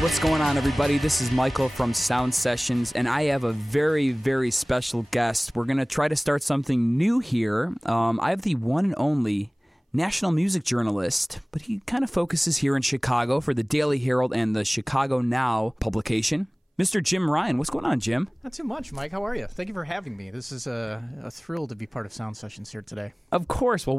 what's going on, everybody? This is Michael from Sound Sessions, and I have a very, very special guest. We're going to try to start something new here. Um, I have the one and only national music journalist, but he kind of focuses here in Chicago for the Daily Herald and the Chicago Now publication. Mr. Jim Ryan, what's going on, Jim? Not too much, Mike. How are you? Thank you for having me. This is a, a thrill to be part of Sound Sessions here today. Of course. Well,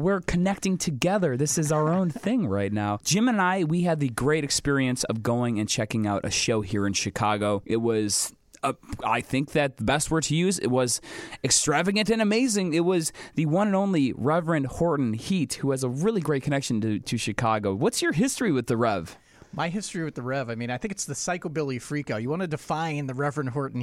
we're connecting together. This is our own thing right now. Jim and I, we had the great experience of going and checking out a show here in Chicago. It was uh, I think that the best word to use it was extravagant and amazing. It was the one and only Reverend Horton Heat, who has a really great connection to, to Chicago. What's your history with the Rev? My history with the Rev, I mean, I think it's the psychobilly freakout. You want to define the Reverend Horton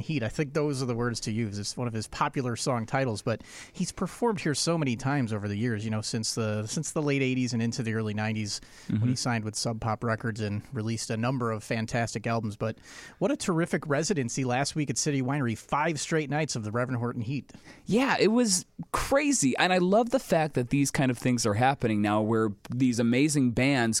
Heat. I think those are the words to use. It's one of his popular song titles, but he's performed here so many times over the years, you know, since the since the late 80s and into the early 90s mm-hmm. when he signed with Sub Pop Records and released a number of fantastic albums. But what a terrific residency last week at City Winery. Five straight nights of the Reverend Horton Heat. Yeah, it was crazy. And I love the fact that these kind of things are happening now where these amazing bands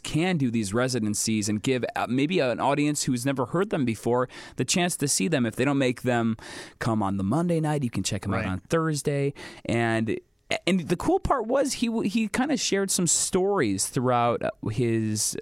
can do these residencies and give uh, maybe an audience who's never heard them before the chance to see them. If they don't make them come on the Monday night, you can check them right. out on Thursday. And and the cool part was he he kind of shared some stories throughout uh, his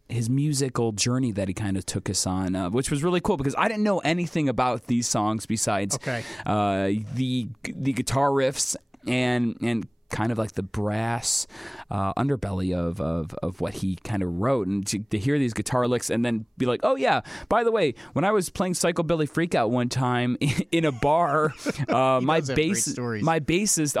his musical journey that he kind of took us on, uh, which was really cool because I didn't know anything about these songs besides okay. uh, the the guitar riffs and and kind of like the brass uh, underbelly of, of, of what he kind of wrote. And to, to, hear these guitar licks and then be like, oh, yeah, by the way, when I was playing Psychobilly Freakout one time in a bar, uh, my, bass, my bassist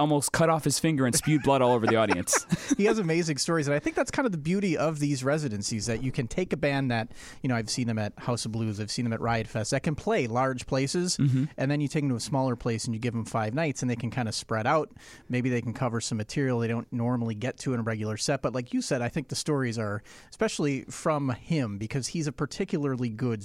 almost cut off his finger and spewed blood all over the audience. he has amazing stories. And I think that's kind of the beauty of these residencies that you can take a band that, you know, I've seen them at House of Blues, I've seen them at Riot Fest, that can play large places. Mm-hmm. And then you take them to a smaller place and you give them five nights and they can kind of spread out. Maybe they can cover cover some material they don't normally get to in a regular set. But like you said, I think the stories are, especially from him, because he's a particularly good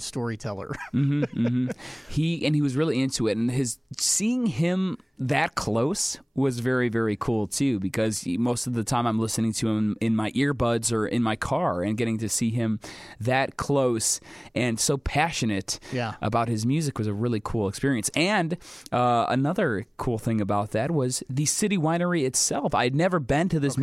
storyteller. mm-hmm, mm-hmm. He and he was really into it, and his seeing him that close was very very cool too because most of the time I'm listening to him in my earbuds or in my car and getting to see him that close and so passionate yeah. about his music was a really cool experience. And uh, another cool thing about that was the city winery itself. I'd never been to this okay.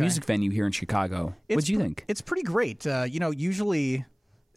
music venue here in Chicago. What do you think? it's pretty great. Uh, you know usually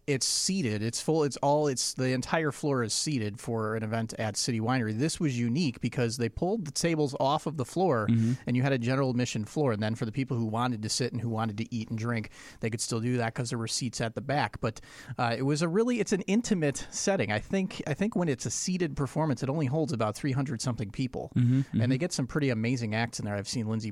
it's seated. It's full. It's all. It's the entire floor is seated for an event at City Winery. This was unique because they pulled the tables off of the floor, mm-hmm. and you had a general admission floor. And then for the people who wanted to sit and who wanted to eat and drink, they could still do that because there were seats at the back. But uh, it was a really. It's an intimate setting. I think. I think when it's a seated performance, it only holds about three hundred something people, mm-hmm, and mm-hmm. they get some pretty amazing acts in there. I've seen Lindsey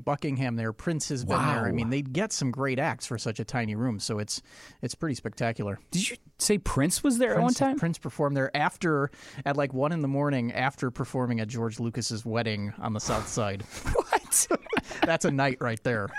Buckingham there. Prince has been wow. there. I mean, they get some great acts for such a tiny room. So it's it's pretty spectacular. Did did you say Prince was there Prince, at one time? Prince performed there after, at like one in the morning, after performing at George Lucas's wedding on the South Side. what? that's a night right there.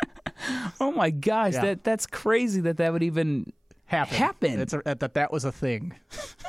Oh my gosh, yeah. that that's crazy that that would even happen. Happen. It's a, that that was a thing.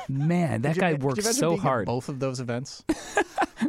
Man, that guy worked so hard. both of those events.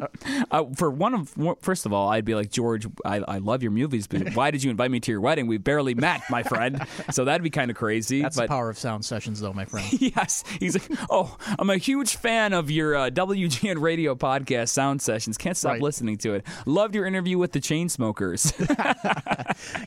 uh, for one of first of all, I'd be like George. I, I love your movies, but why did you invite me to your wedding? We barely met, my friend. so that'd be kind of crazy. That's but, the power of sound sessions, though, my friend. yes, he's like, oh, I'm a huge fan of your uh, WGN radio podcast, Sound Sessions. Can't stop right. listening to it. Loved your interview with the Chainsmokers.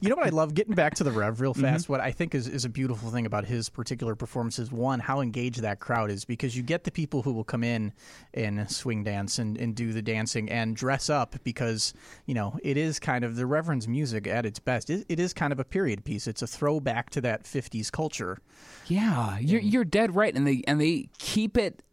you know what I love? Getting back to the Rev real fast. Mm-hmm. What I think is is a beautiful thing about his particular performances. One, how engaged that crowd is, because you get the people who will come in and swing dance and, and do the dancing and dress up because you know it is kind of the Reverend's music at its best. It, it is kind of a period piece. It's a throwback to that '50s culture. Yeah, you're you're dead right, and they and they keep it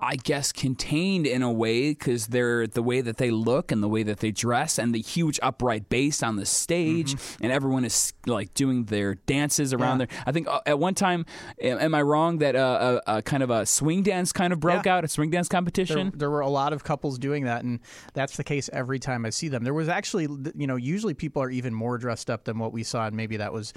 I guess contained in a way because they're the way that they look and the way that they dress and the huge upright bass on the stage mm-hmm. and everyone is like doing their dances around yeah. there. I think uh, at one time, am I wrong that uh, a, a, kind of a swing dance kind of broke yeah. out, a swing dance competition? There, there, were a lot of couples doing that, and that's the case every time I see them. There was actually, you know, usually people are even more dressed up than what we saw, and maybe that was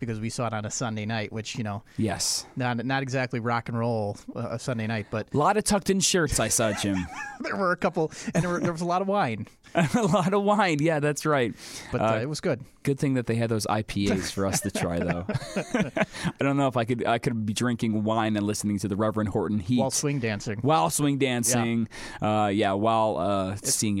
because we saw it on a Sunday night, which you know, yes, not not exactly rock and roll uh, a Sunday night, but a lot of tuck tucked in shirts. I saw Jim. there were a couple, and there, were, there was a lot of wine, a lot of wine. Yeah, that's right. but uh, it was good. Good thing that they had those IPAs for us to try, though. I don't know if I could. I could be drinking wine and listening to the Reverend Horton Heat While swing dancing. while swing dancing. Yeah, uh, yeah while uh, seeing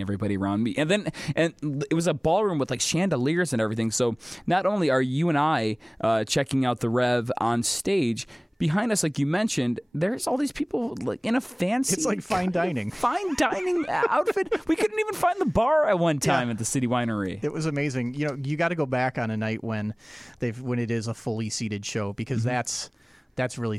everybody around me, and then and it was a ballroom with like chandeliers and everything. So not only are you and I uh, checking out the Rev on stage. Behind us, like you mentioned, there's all these people like in a fancy. It's like fine dining. Fine dining outfit. We couldn't even find the bar at one time Yeah. at the City Winery. It was amazing. You know, you got to go back on a night when they've when it is a fully seated show because Mm-hmm. that's that's really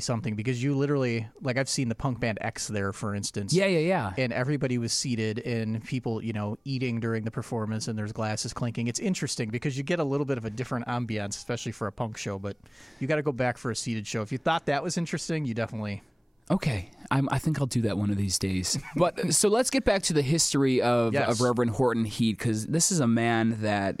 something because you literally like I've seen the punk band X there for instance. Yeah, yeah, yeah. And everybody was seated and people, you know, eating during the performance and there's glasses clinking. It's interesting because you get a little bit of a different ambiance, especially for a punk show, but you got to go back for a seated show. If you thought that was interesting, you definitely Okay, I'm, I think I'll do that one of these days. But so let's get back to the history of, Yes. of Reverend Horton Heat because this is a man that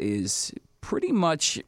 is pretty much.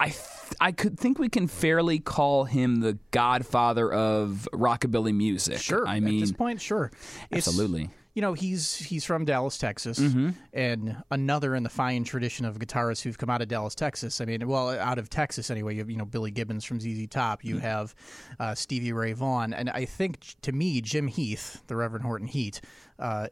I th- I could think we can fairly call him the godfather of rockabilly music. Sure. I mean, at this point, sure. It's- absolutely. You know he's he's from Dallas, Texas, Mm-hmm. and another in the fine tradition of guitarists who've come out of Dallas, Texas. I mean, well, out of Texas anyway. You have you know Billy Gibbons from ZZ Top. Mm-hmm. You have uh, Stevie Ray Vaughan, and I think to me Jim Heath, the Reverend Horton Heat, uh,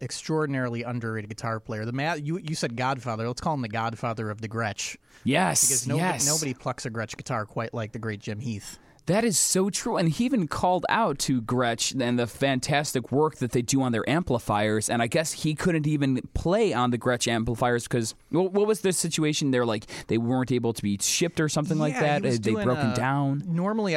extraordinarily underrated guitar player. The ma- you you said Godfather. Let's call him the Godfather of the Gretsch Yes, because nobody, yes. nobody plucks a Gretsch guitar quite like the great Jim Heath. That is so true. And he even called out to Gretsch and the fantastic work that they do on their amplifiers. And I guess he couldn't even play on the Gretsch amplifiers because what, what was the situation? They're like they weren't able to be shipped or something like that. They doing, broken uh, down? Normally,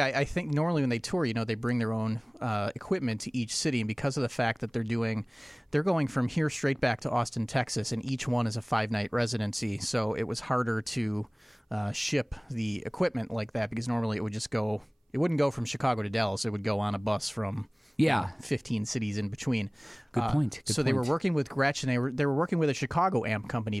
I, I think normally when they tour, you know, they bring their own uh, equipment to each city, and because of the fact that they're doing, they're going from here straight back to Austin, Texas, and each one is a five night residency, so it was harder to uh, ship the equipment like that because normally it would just go. It wouldn't go from Chicago to Dallas. It would go on a bus from Yeah. 15 cities in between. Good Uh, point. Good so they were working with Gretsch, and they were they were working with a Chicago amp company,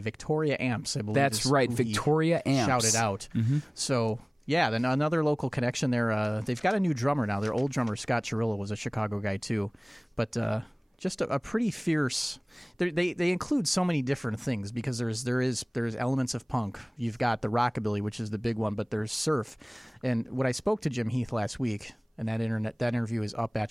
Victoria Amps. I believe That's right, Victoria Amps. Shouted out. So yeah, then another local connection there. Uh, they've got a new drummer now. Their old drummer Scott Churilla was a Chicago guy too, but uh, just a, a pretty fierce. They they include so many different things because there's there is there's elements of punk. You've got the rockabilly, which is the big one, but there's surf. And when I spoke to Jim Heath last week, and that internet that interview is up at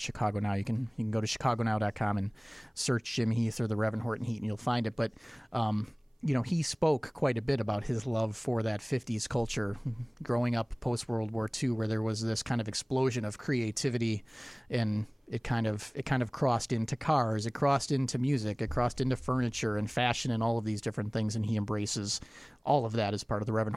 Chicago Now. You can you can go to chicagonow.com and search Jim Heath or the Reverend Horton Heat, and you'll find it. But um, you know, he spoke quite a bit about his love for that 50s culture growing up post World War II, where there was this kind of explosion of creativity and it kind of it kind of crossed into cars, it crossed into music, it crossed into furniture and fashion and all of these different things, and he embraces all of that as part of the Reverend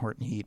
Horton Heat.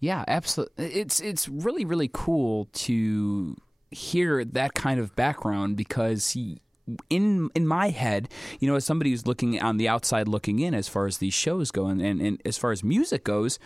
Yeah, absolutely. It's it's really really cool to hear that kind of background because he in in my head, you know, as somebody who's looking on the outside looking in as far as these shows go and, and, and as far as music goes,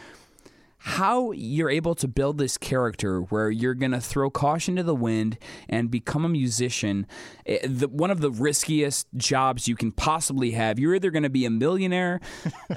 how you're able to build this character where you're going to throw caution to the wind and become a musician, eh, the, one of the riskiest jobs you can possibly have. You're either going to be a millionaire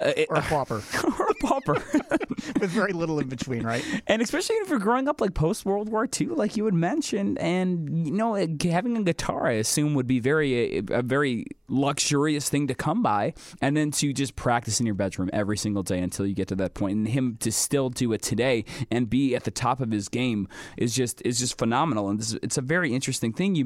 uh, Or a pauper, or a pauper. with very little in between, right? And especially if you're growing up like post World War II, like you had mentioned, and you know, having a guitar, I assume, would be very a, a very luxurious thing to come by, and then to just practice in your bedroom every single day until you get to that point, and him to still do it today and be at the top of his game is just is just phenomenal. And this, it's a very interesting thing you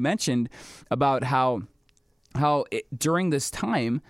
mentioned about how how it, during this time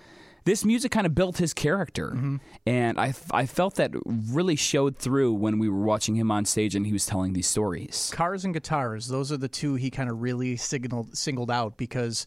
this music kind of built his character. And I, I felt that really showed through when we were watching him on stage and he was telling these stories. Cars and guitars those are the two he kind of really signaled singled out because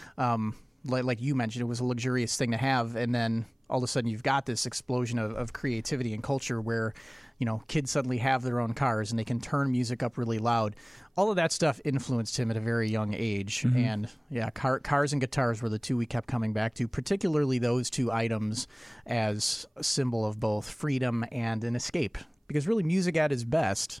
um, like, like you mentioned it was a luxurious thing to have. And then all of a sudden you've got this explosion of, of creativity and culture where you know kids suddenly have their own cars and they can turn music up really loud. All of that stuff influenced him at a very young age. Mm-hmm. And yeah car, cars and guitars were the two we kept coming back to particularly those two items as a symbol of both freedom and an escape. Because really music at its best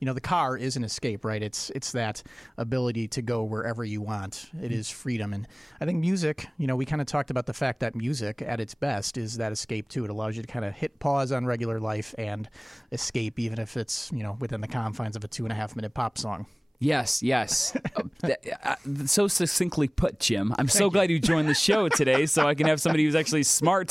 you know the car is an escape right? It's it's that ability to go wherever you want. It is freedom. And i think music you know we kind of talked about the fact that music at its best is that escape too. It allows you to kind of hit pause on regular life and escape even if it's you know within the confines of a two and a half minute pop song. Yes, yes. Uh, uh, so succinctly put, Jim. I'm so glad you joined the show today so I can have somebody who's actually smart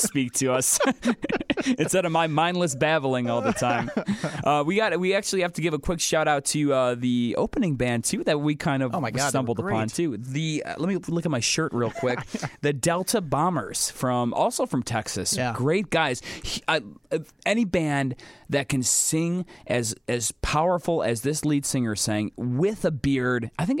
speak to us instead of my mindless babbling all the time. Uh, we got we actually have to give a quick shout out to uh, the opening band too that we kind of Oh my God, stumbled upon too. The uh, let me look at my shirt real quick. the Delta Bombers from also from Texas. Yeah. Great guys. He- I- uh, any band that can sing as as powerful as this lead singer sang with a beard. I think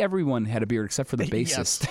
everyone had a beard except for the bassist.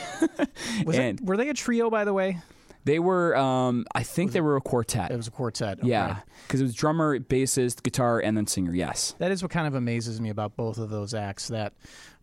Was And- it, were they a trio, by the way? They were, um, I think they were a quartet. It was a quartet. yeah, because it was drummer, bassist, guitar, and then singer. Yes. That is what kind of amazes me about both of those acts. That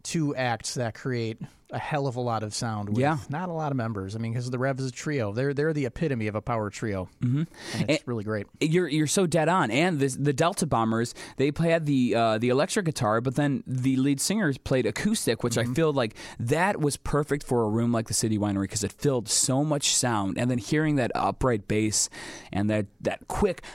two acts that create a hell of a lot of sound with Yeah. not a lot of members. I mean, because the Revs is a trio. They're they're the epitome of a power trio, mm-hmm. and it's really great. You're you're so dead on. And this, the Delta Bombers, they play- had the uh, the electric guitar, but then the lead singers played acoustic, which Mm-hmm. I feel like that was perfect for a room like the City Winery because it filled so much sound. And then hearing that upright bass and that that quick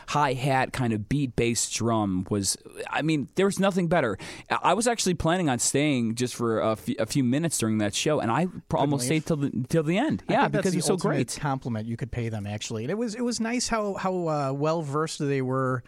hi hat kind of beat bass drum was, I mean, there was nothing better. I was actually planning on staying just for a few, a few minutes during that show, and I pr- almost leave. stayed till the till the end. I Yeah, because the it was so great. compliment you could pay them actually. And it was it was nice how how uh, well versed they were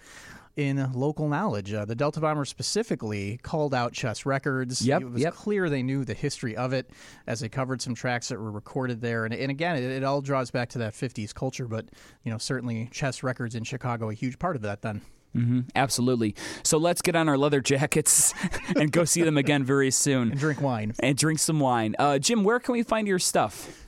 in local knowledge. Uh, the Delta Bomber specifically called out Chess Records. Yep, it was yep. clear they knew the history of it as they covered some tracks that were recorded there. And, and again, it, it all draws back to that 50s culture, but you know certainly Chess Records in Chicago a huge part of that then. Hmm Absolutely. So let's get on our leather jackets and go see them again very soon. And drink wine. And drink some wine. Uh, Jim, where can we find your stuff?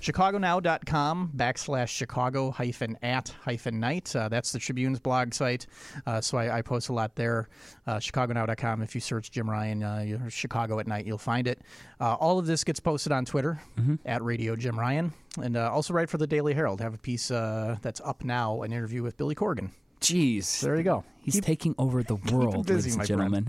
ChicagoNow.com backslash Chicago hyphen at hyphen night. Uh, that's the Tribune's blog site. Uh, so I, I post a lot there. Uh, ChicagoNow.com. If you search Jim Ryan, uh, Chicago at night, you'll find it. Uh, all of this gets posted on Twitter at Radio Jim Ryan. And uh, also write for the Daily Herald. Have a piece uh, that's up now, an interview with Billy Corgan. Jeez. There you go. He's taking over the world, busy, ladies and gentlemen.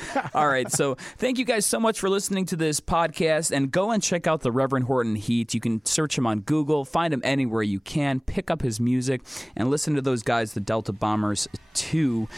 All right. So thank you guys so much for listening to this podcast and go and check out the Reverend Horton Heat. You can search him on Google, find him anywhere you can, pick up his music, and listen to those guys, the Delta Bombers, too.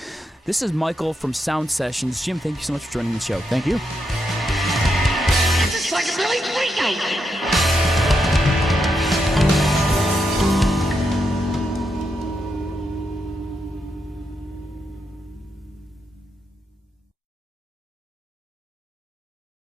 This is Michael from Sound Sessions. Jim, thank you so much for joining the show. Thank you. This is like a really freak out.